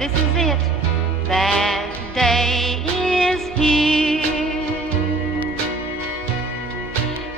this is it. That day is here.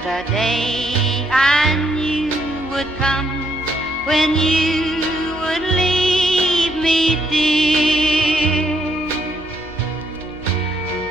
The day I knew would come when you would leave me, dear.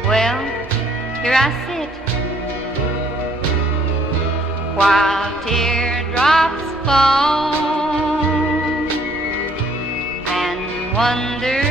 Well, here I sit while teardrops fall wonder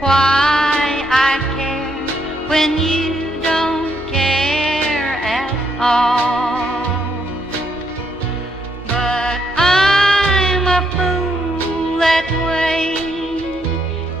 why I care when you don't care at all. But I'm a fool that way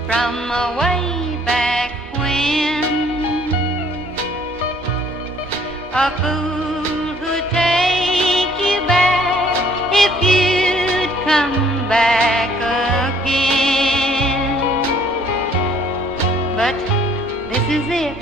from away back when. A fool who'd take you back if you'd come back this is it.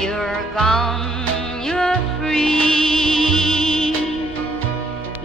You're gone, you're free.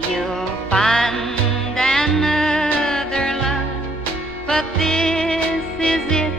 You'll find another love, but this is it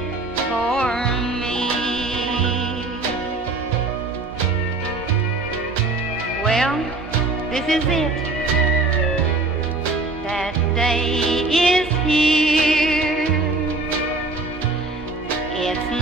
for me. Well, this is it. That day is here.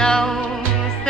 No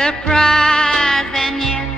surprise, and yet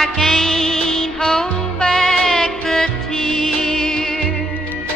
I can't hold back the tears.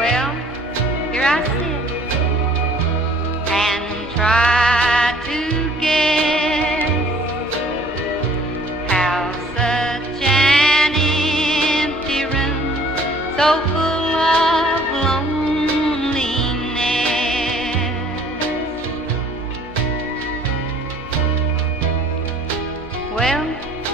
Well, here I sit and try to guess how such an empty room so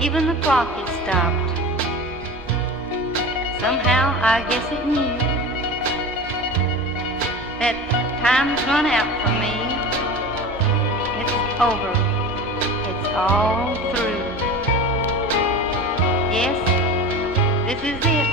even the clock had stopped somehow i guess it knew that time's run out for me it's over it's all through. Yes, this is it.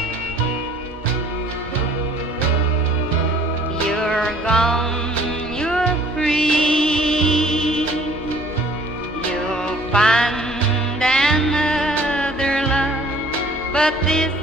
You're gone,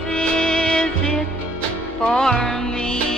is it for me.